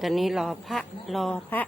ตอนนี้รอพระรอพระ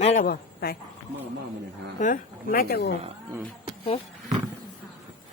มาแล้วบ่ไปเมื่อเมื่อมันฮะฮะมาจากโอ่งอืมฮะ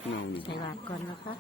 เน่านี่ใส่บาตรก่อนนะคะ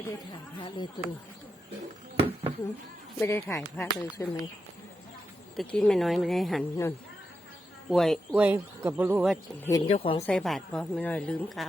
ไม่ได้ถ่ายพระเลยตัวนี้ไม่ได้ถ่ายพระเลยใช่ไหมตะกี้ไม่น้อยไม่ได้หันนนอวยอวยกับบรู้ว่าเห็นเจ้าของใส่บาตรพอไม่น้อยลืมเขา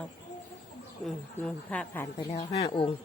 อืมนนพระผ่านไปแล้วห้าองค์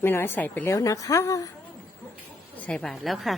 ไม่น้อยใส่ไปแล้วนะคะ ใส่บาตรแล้วค่ะ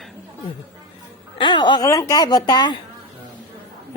อ้าวออกกำลังกายบ่ตา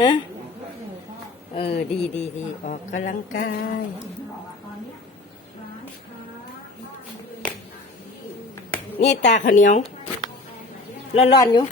ฮะเออดีดีดีออกกำลังกาย นี่ตาข้าวเหนียวร้อนๆอยู่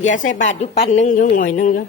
เดี๋ยวใส่บาทอยู่ปั้นหนึงอยู่หน่วยหนึงอยู่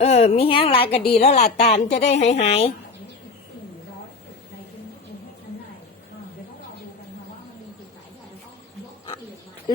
เออ มีแห้งลายก็ดีแล้วล่ะตามจะได้หายหายๆ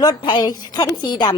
รถไถคันสีดำ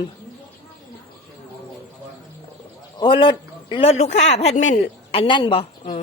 โอ้รถรถลูกค้าพัดเม่นอันนั่นบ่อ๋อ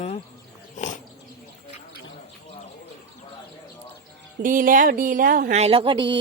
ดีแล้วดีแล้วหายแล้วก็ดี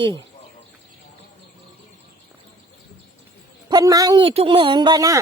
เพิ่นมางี้ทุกหมื่นบ่น่ะ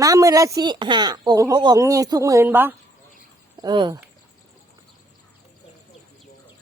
มามือละสิหาองค์หกองค์งี้ทุกหมื่นบ่เออ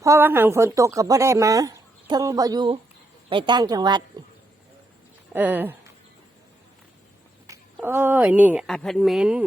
เพราะว่าห่างฝนตกกับบ่ได้มาทั้งบ่อยู่ไปตั้งจังหวัด เออโอ้ยนี่อพาร์ตเมนต์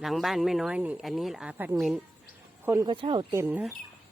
หลังบ้านไม่น้อยนี่ อันนี้อพาร์ตเมนต์คนก็เช่าเต็มนะ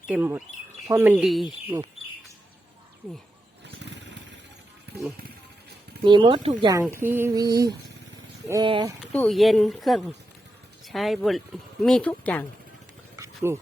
เต็มหมด เพราะมันดีนี่นี่นี่มีมดทุกอย่างทีวีแอร์ตู้เย็นเครื่องใช้บนมีทุกอย่างนี่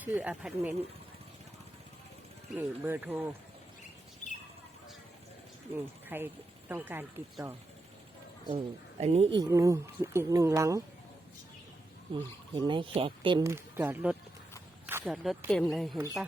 ชื่ออพาร์ตเมนต์นี่เบอร์โทรนี่ใครต้องการติดต่อเอออันนี้อีกหนึ่งอีกหนึ่งหลังเห็นไหมแขกเต็มจอดรถ จอดรถเต็มเลยเห็นปะ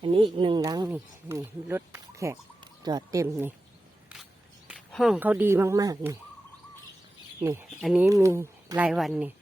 อันนี้อีกหนึ่งหลังนี่นี่รถแขกจอดเต็มนี่ ห้องเขาดีมากๆนี่ นี่ อันนี้มีรายวันนี่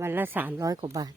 วันละสามร้อยกว่าบาท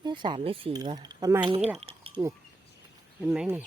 เอ๊ะสามหรือสี่วะประมาณนี้แหละนี่เห็นไหมนี่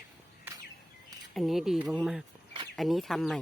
อันนี้ดีมากๆอันนี้ทำใหม่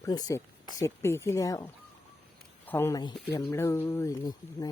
เพิ่งเสร็จเสร็จปีที่แล้ว ของใหม่เอี่ยมเลยนี่เห็นไหม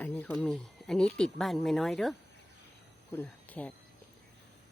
อันนี้ก็มี อันนี้ติดบ้านไม่น้อยเด้อคุณแขก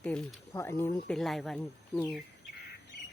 เต็ม เพราะอันนี้มันเป็นรายวันมี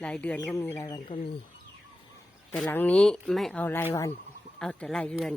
รายเดือนก็มีรายวันก็มี แต่หลังนี้ไม่เอารายวัน เอาแต่รายเดือน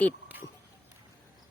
ติด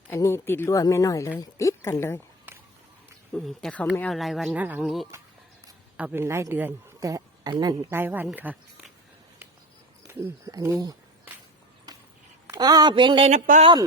อันนี้ติดรั้วไม่น้อยเลย ติดกันเลยแต่เขาไม่เอารายวันนะหลังนี้ เอาเป็นรายเดือน แต่อันนั้นรายวันค่ะอันนี้อ้าเพียงใดนะป้อม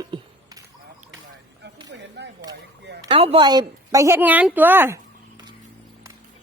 เอาบ่อยไปเฮ็ดงานตัว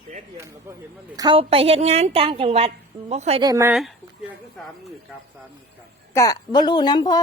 แปดเดือนแล้วก็เห็นมันเด็กเขาไปเฮ็ดงานต่างจังหวัดบ่ค่อยได้มาทุกเที่ยคือสามมือกลับสามมือกลับกะบ่รู้น้ำพ่อ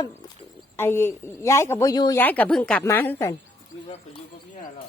ไอ้ย้ายกับบ่อยู่ย้ายกับเพิ่งกลับมาคือกันนี่ว่าไปอยู่กับเมียแล้ว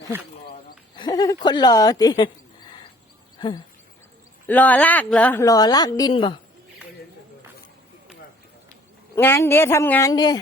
ยังคนรอเนาะคนรอติรอลากเหรอรอลากดินบ่งานเดียวทำงานเดียว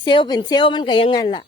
เซลเป็นเซลมันก็ยังงั้นล่ะ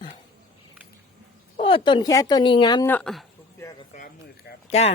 โอ้ต้นแค่ตัวนี้งามเนาะทุกเที่ยกับสามมือกลับจ้า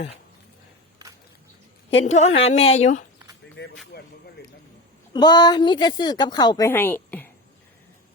เห็นโทรหาแม่อยู่เป็นเด็กอ้วนมันก็เล่นน้ำหนูบอมีแต่ซื้อกับเขาวไปให้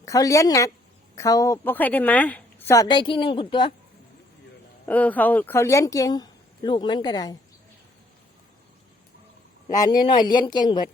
เขาเลี้ยนหนัก เขาบ่ค่อยได้มา สอบได้ที่หนึ่งคุณตัว เออ เขาเขาเลี้ยนเก่งลูกมันก็ได้หลานน้อยๆเลี้ยนเก่งเบิด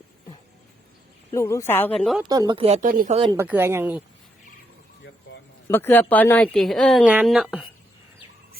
ลูกลูกสาวกันโอ้ต้นบะเขือต้นนี้เขาเอิ้นบะเขืออย่างนี้ บก่อนหน่อยบะเขือปอน้อยติเอองามเนาะ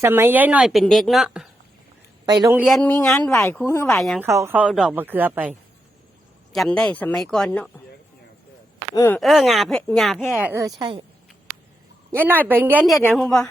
สมัยย้ายน้อยเป็นเด็กเนาะไปโรงเรียนมีงานไหว้ครูคือไหว้อย่างเขาเขาเอาดอกบะเขือไปจำได้สมัยก่อนเนาะเออเอองาแพงาแพร่เออใช่ย้ายน้อยไปโรงเรียนเรียนอย่างคุณบ่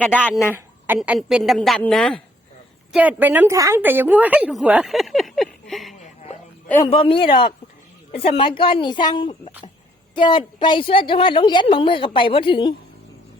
กระดานนะอันอันเป็นดำๆนะเจิดไปน้ำทางแต่ยังว่าอยู่หัว เออบ่มีดอก สมัยก่อนนี่สร้าง เจิดไปช่วยจังหวัดโรงเรียนบางมือก็ไปบ่ถึง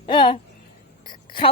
เออ เขา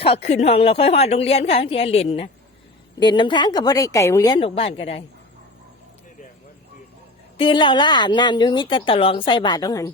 เขาขึ้นห้องเราค่อยฮอดโรงเรียนครั้งที่เล่นนะเด่นน้ำทางก็บ่ได้ไก่โรงเรียนออกบ้านก็ได้ ตื่นตื่นแล้วล้วอาบน้ำอยู่มีแต่ตะลองใส่บาตรตรงหันเ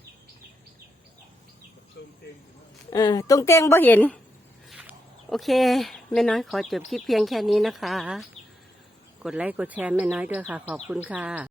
อยู่เนาะเออตรงเต้งบ่เห็น โอเค แม่น้อยขอจบคลิปเพียงแค่นี้นะคะ กดไลค์กดแชร์แม่น้อยด้วยค่ะ ขอบคุณค่ะ